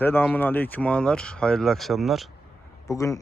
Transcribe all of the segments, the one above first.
Selamun aleyküm ağalar, hayırlı akşamlar. Bugün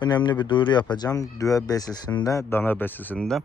önemli bir duyuru yapacağım. Düve besisinde, dana besisinde.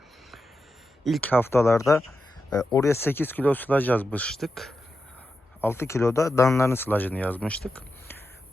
İlk haftalarda e, oraya 8 kilo sılaj yazmıştık. 6 kilo da danaların sılajını yazmıştık.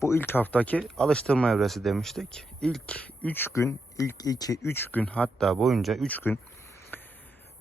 Bu ilk haftaki alıştırma evresi demiştik. İlk 3 gün, ilk 2-3 gün hatta boyunca 3 gün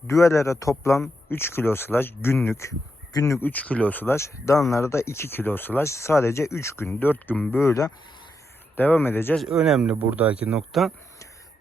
düvelere toplam 3 kilo sılaj günlük Günlük 3 kilo sılaj. Danlara da 2 kilo sılaj. Sadece 3 gün 4 gün böyle devam edeceğiz. Önemli buradaki nokta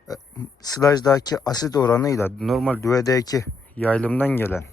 e, sılajdaki asit oranıyla normal düvedeki yaylımdan gelen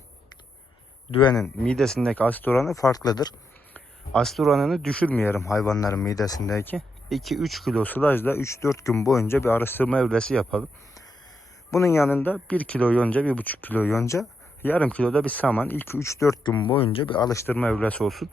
düvenin midesindeki asit oranı farklıdır. Asit oranını düşürmeyelim hayvanların midesindeki. 2-3 kilo sılajla 3-4 gün boyunca bir araştırma evresi yapalım. Bunun yanında 1 kilo yonca, 1,5 kilo yonca Yarım kiloda bir saman ilk 3-4 gün boyunca bir alıştırma evresi olsun.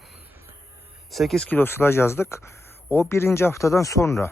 8 kilo sılaj yazdık. O birinci haftadan sonra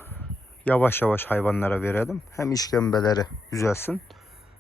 yavaş yavaş hayvanlara verelim. Hem işkembeleri düzelsin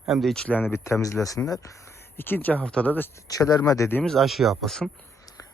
hem de içlerini bir temizlesinler. İkinci haftada da çelerme dediğimiz aşı yapılsın.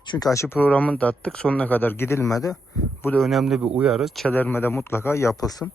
Çünkü aşı programını da attık sonuna kadar gidilmedi. Bu da önemli bir uyarı. Çelerme de mutlaka yapılsın.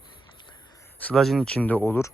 Sılajın içinde olur.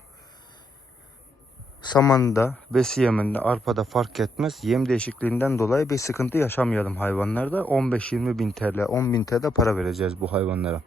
Samanda, besi yeminde, arpada fark etmez. Yem değişikliğinden dolayı bir sıkıntı yaşamayalım hayvanlarda. 15-20 bin TL, 10 bin TL para vereceğiz bu hayvanlara.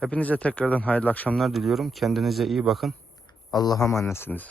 Hepinize tekrardan hayırlı akşamlar diliyorum. Kendinize iyi bakın. Allah'a emanetsiniz.